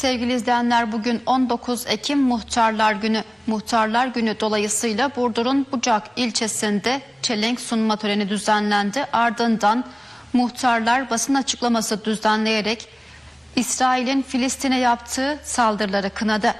Sevgili izleyenler bugün 19 Ekim Muhtarlar Günü. Muhtarlar Günü dolayısıyla Burdur'un Bucak ilçesinde çelenk sunma töreni düzenlendi. Ardından muhtarlar basın açıklaması düzenleyerek İsrail'in Filistin'e yaptığı saldırıları kınadı.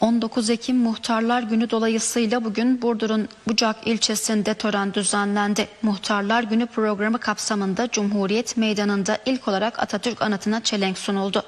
19 Ekim Muhtarlar Günü dolayısıyla bugün Burdur'un Bucak ilçesinde tören düzenlendi. Muhtarlar Günü programı kapsamında Cumhuriyet Meydanı'nda ilk olarak Atatürk anıtına çelenk sunuldu.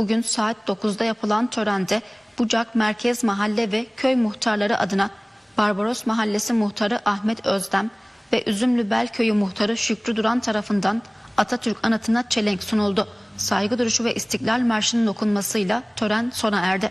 Bugün saat 9'da yapılan törende Bucak Merkez Mahalle ve Köy Muhtarları adına Barbaros Mahallesi Muhtarı Ahmet Özdem ve Üzümlübel Köyü Muhtarı Şükrü Duran tarafından Atatürk anıtına çelenk sunuldu. Saygı duruşu ve İstiklal Marşı'nın okunmasıyla tören sona erdi.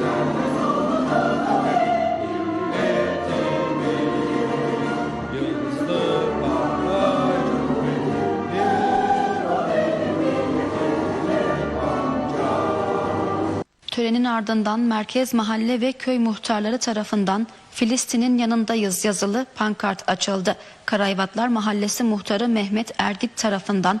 Törenin ardından merkez mahalle ve köy muhtarları tarafından Filistin'in yanındayız yazılı pankart açıldı. Karayvatlar Mahallesi muhtarı Mehmet Ergit tarafından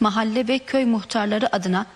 mahalle ve köy muhtarları adına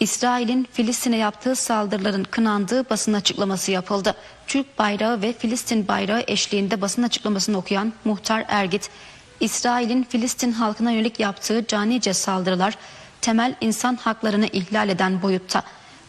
İsrail'in Filistin'e yaptığı saldırıların kınandığı basın açıklaması yapıldı. Türk bayrağı ve Filistin bayrağı eşliğinde basın açıklamasını okuyan muhtar Ergit, İsrail'in Filistin halkına yönelik yaptığı canice saldırılar temel insan haklarını ihlal eden boyutta.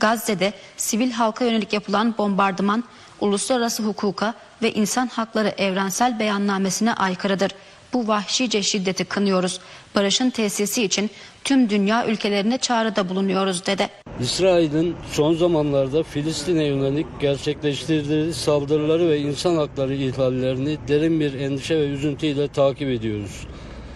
Gazze'de sivil halka yönelik yapılan bombardıman uluslararası hukuka ve insan hakları evrensel beyannamesine aykırıdır. Bu vahşice şiddeti kınıyoruz. Barışın tesisi için tüm dünya ülkelerine çağrıda bulunuyoruz dedi. İsrail'in son zamanlarda Filistin'e yönelik gerçekleştirdiği saldırıları ve insan hakları ihlallerini derin bir endişe ve üzüntüyle takip ediyoruz.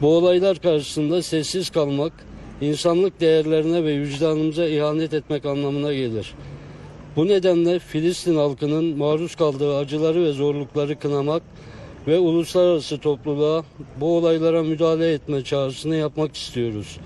Bu olaylar karşısında sessiz kalmak, insanlık değerlerine ve vicdanımıza ihanet etmek anlamına gelir. Bu nedenle Filistin halkının maruz kaldığı acıları ve zorlukları kınamak ve uluslararası topluluğa bu olaylara müdahale etme çağrısını yapmak istiyoruz.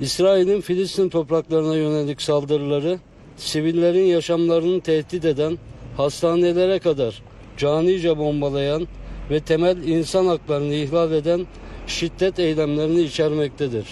İsrail'in Filistin topraklarına yönelik saldırıları, sivillerin yaşamlarını tehdit eden, hastanelere kadar canice bombalayan ve temel insan haklarını ihlal eden şiddet eylemlerini içermektedir.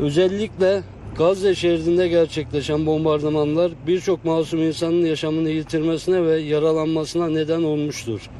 Özellikle Gazze şehrinde gerçekleşen bombardımanlar birçok masum insanın yaşamını yitirmesine ve yaralanmasına neden olmuştur.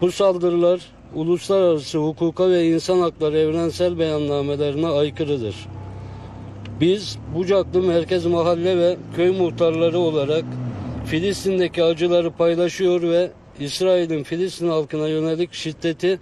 Bu saldırılar uluslararası hukuka ve insan hakları evrensel beyannamelerine aykırıdır. Biz Bucaklı Merkez Mahalle ve Köy Muhtarları olarak Filistin'deki acıları paylaşıyor ve İsrail'in Filistin halkına yönelik şiddeti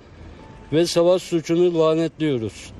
ve savaş suçunu lanetliyoruz.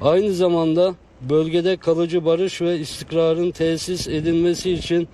Aynı zamanda bölgede kalıcı barış ve istikrarın tesis edilmesi için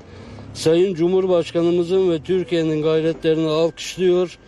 Sayın Cumhurbaşkanımızın ve Türkiye'nin gayretlerini alkışlıyor.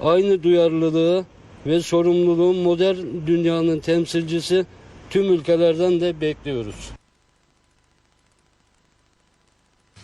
Aynı duyarlılığı ve sorumluluğun modern dünyanın temsilcisi tüm ülkelerden de bekliyoruz.